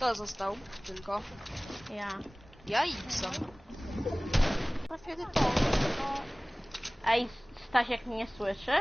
Kto został? Tylko. Ja. Ja i Ibson. Trafię to. No. Ej, Stasiek mnie słyszy?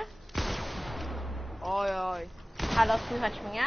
Oj, oj. Halo, słychać mnie?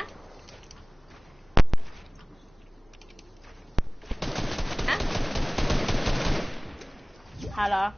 E? Halo?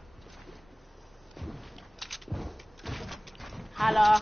Halo?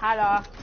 Halo?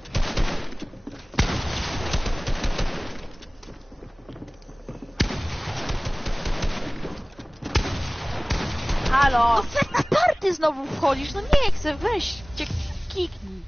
Halo? No party znowu wchodzisz, no nie chcę, weź cię kiknij.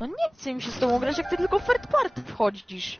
No nie chce mi się z tobą grać, jak ty tylko w third party wchodzisz.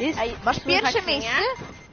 Jest, Ej, masz słychać pierwsze mnie? miejsce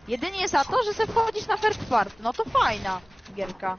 jedynie za to, że sobie wchodzisz na third party. No to fajna gierka.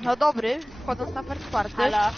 No dobry, wchodząc na third party. Halo?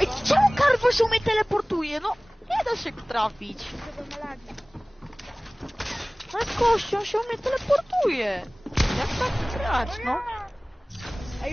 Ej, czemu Karwo się mnie teleportuje? No, nie da się trafić. Ale kością się mnie teleportuje. Jak tak grać, no?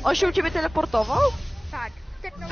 On się u ciebie teleportował? Tak, No.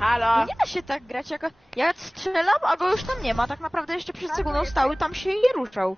Halo? No nie da się tak grać, jak... Ja strzelam, a go już tam nie ma. Tak naprawdę jeszcze przez sekundę stały, tam się nie ruszał.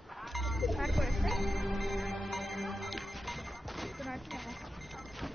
Kargo jesteś? To nawet nie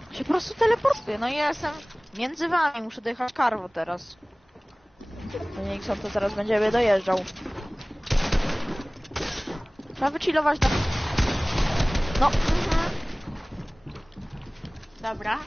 ma. Się po prostu teleportuje. No i ja jestem między wami, muszę dojechać Karwo teraz. To nie Xon to zaraz będzie mnie dojeżdżał. Trzeba wychillować na... No. Dobra.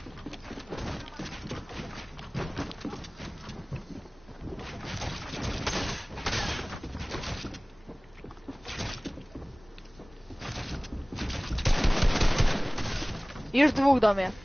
Już dwóch do mnie.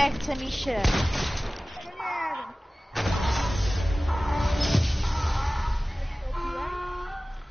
Nie chce mi się.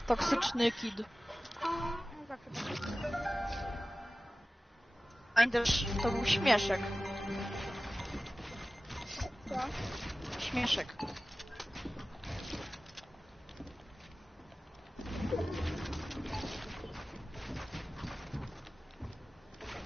Toksyczny kid. Też to był śmieszek. Śmieszek.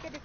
Kiedy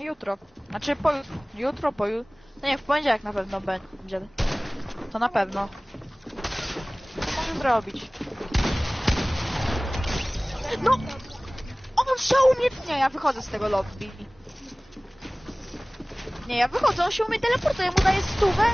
Jutro. Znaczy po jutro, po. No nie, w poniedziałek na pewno będzie. To na pewno. Co może zrobić? No! On się umie... Nie, ja wychodzę z tego lobby. Nie, ja wychodzę, on się umie teleportuje, ja mu daję stówę.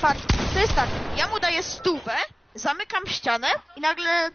Patrz, to jest tak, ja mu daję stówę, zamykam ścianę i nagle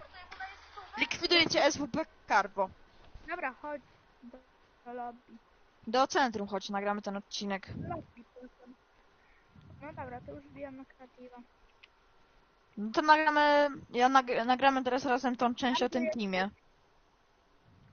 likwidujecie SWP Carbo. Dobra, chodź do lobby. Do centrum chodź, nagramy ten odcinek. No dobra, to już wbijam na kreatywa. No to nagramy, ja nag nagramy teraz razem tą część o tym teamie.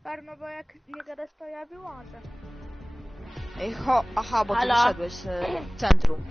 Parno, bo jak nie gadasz, to ja wyłączę. Ej, ho, aha, bo ty Halo? wyszedłeś z e, centrum.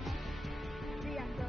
Wbijam do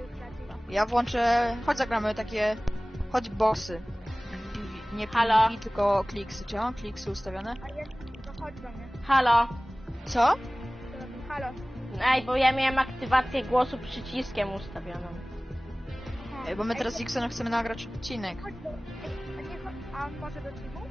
do kreatywa. Ja włączę, chodź zagramy takie, chodź bossy. Nie Halo? PvP, tylko kliksy, czy mam kliksy ustawione? A jest, chodź do mnie. Halo? Co? Halo. Ej, bo ja miałem aktywację głosu przyciskiem ustawioną. Ej, bo my teraz z Xenem chcemy nagrać odcinek. Chodź do... Ej, a nie chodź... A on może do teamu?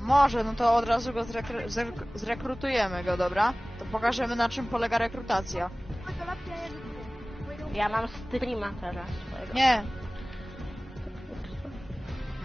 Może, no to od razu go zrekru zrek zrekrutujemy go, dobra? To pokażemy na czym polega rekrutacja. Chodź do lobby, a ja do teamu. Bo idę- Ja mam streama teraz swojego. Nie.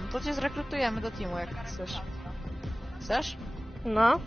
No to cię zrekrutujemy do teamu, jak chcesz. Chcesz? No.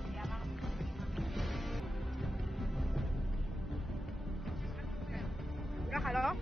Dobra, halo?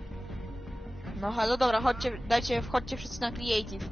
No halo, dobra, chodźcie, dajcie, wchodźcie wszyscy na creative.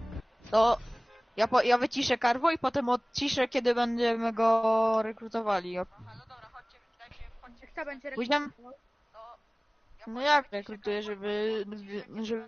To ja, po, ja wyciszę Karwo i potem odciszę, kiedy będziemy go rekrutowali. O- Kto będzie rekrutował? No jak rekrutuję, żeby, żeby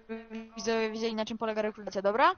widzowie wiedzieli na czym polega rekrutacja, dobra?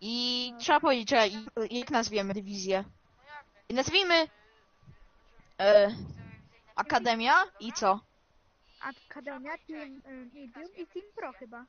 I trzeba powiedzieć, jak nazwiemy dywizję? I nazwijmy e, Akademia i co? Akademia, Team y, Medium i Team Pro chyba.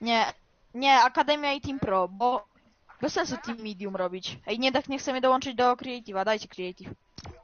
Nie, Nie, Akademia i Team Pro, bo bez sensu Team Medium robić. Ej, nie tak nie chcemy dołączyć do Creative'a, dajcie Creative.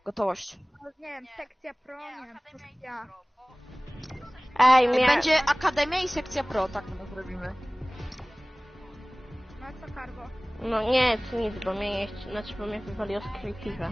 Gotowość. No, nie wiem, sekcja pro, nie wiem, sekcja... Ej, będzie Akademia i sekcja Pro, tak my zrobimy. No co, Karbo? No nie, to nic, bo mnie jeszcze... Znaczy, bo mnie wywaliło z Creative'a.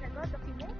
Tego, do filmu?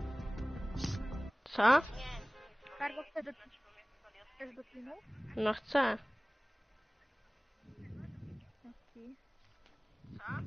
Co? Karbo, chcesz do, chcesz do filmu? No chcę. A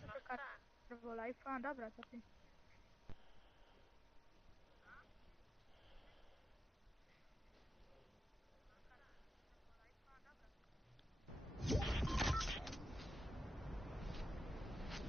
co to Karbo Life? A, dobra, to ty.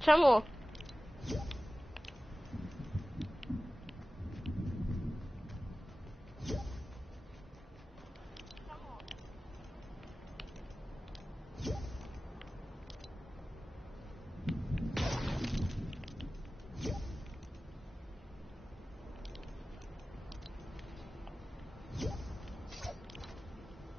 Czemu?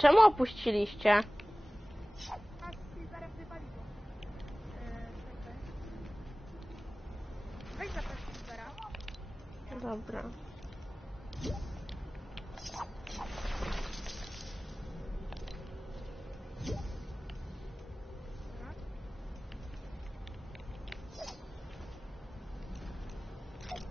Zaproś Silvera. Dobra.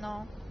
No.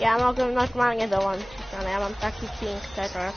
Ja mogę normalnie dołączyć, ale ja mam taki ping teraz.